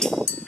Who's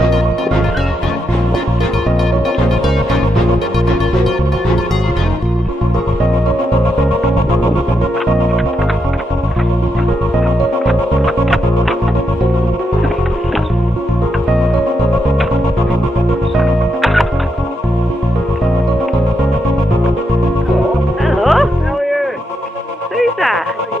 在。